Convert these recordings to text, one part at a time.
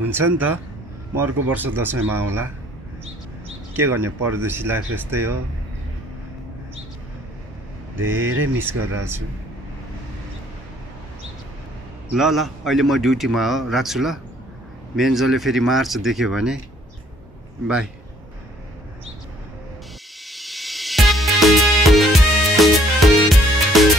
हुन्छ नि त। म अर्को वर्ष दसैँमा आउँला। के गर्ने परदेशी लाइफ यस्तै हो। धेरै मिस गरिरहेको छु। ल ल अहिले म ड्युटीमा हो। राख्छु ल। मेन्जोले फेरि मार्च देख्यो भने। बाई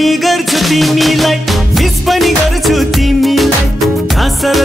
पनि गर्छु तिमीलाई मिस पनि गर्छु तिमीलाई। घाँस र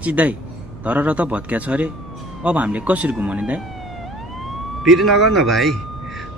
साँच्ची दाई तर र त भत्क्या छ अरे अब हामीले कसरी घुमाउने दाई पिर नगर न भाइ।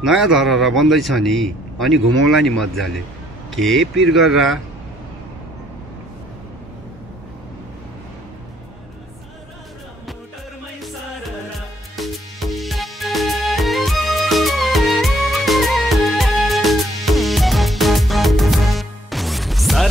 नयाँ धरहरा बन्दैछ नि अनि घुमौला नि मजाले। के पिर गरेर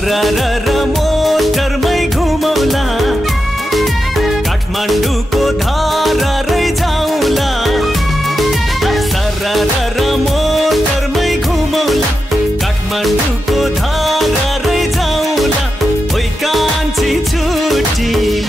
सरर मोटरमै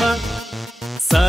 मा सा